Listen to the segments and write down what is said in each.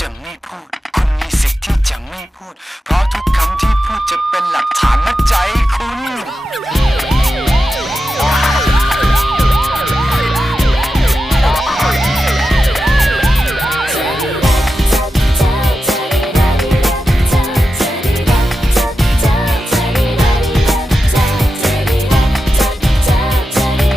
จะไม่พูด คุณมีสิทธิ์ที่จะไม่พูด เพราะทุกคำที่พูดจะเป็นหลักฐานมัดใจคุณ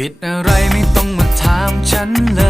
ผิดอะไรไม่ต้องมาถามฉันเล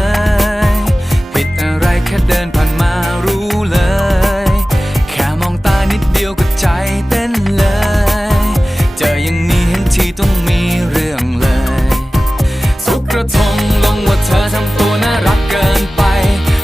ย ผิดอะไรแค่เดินผ่านมารู้เลย แค่มองตานิดเดียวก็ใจเต้นเลย เจออย่างนี้เห็นทีต้องมีเรื่องเลยทุกกระทงลงว่าเธอทำตัวน่ารักเกินไป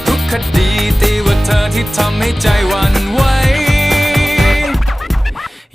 ทุกคดีตีว่าเธอที่ทำให้ใจวันไหว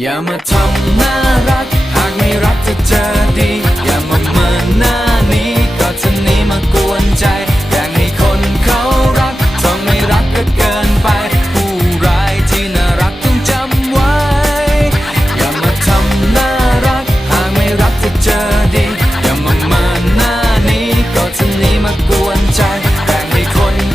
อย่ามาทำน่ารักากไม่รักจะเจอดี อย่ามาเมินหน้านี้ ก็เธอนี้มากวนใจ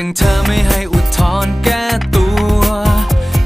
่างเธอไม่ให้อุทธรแก้ตัว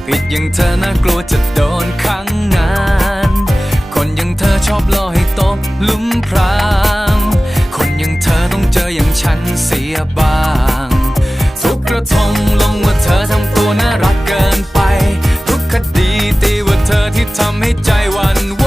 ผิดอย่างเธอน่ากลัวจะโดนขังนาน คนอย่างเธอชอบรอให้ตกลุมพรางคนอย่างเธอต้องเจออย่างฉันเสียบ้างทุกกระทงลงว่าเธอทำตัวน่ารักเกินไป ทุกคดีตีว่าเธอที่ทำให้ใจวันไว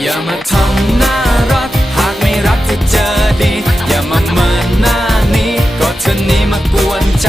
อย่ามาทำน่ารัก หากไม่รักจะเจอดี นี้มากวนใจ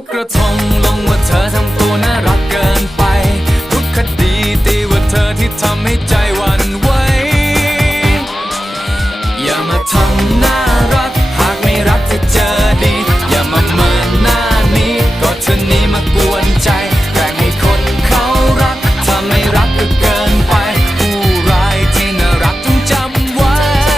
กกระทงลงว่าเธอทำตัวน่ารักเกิน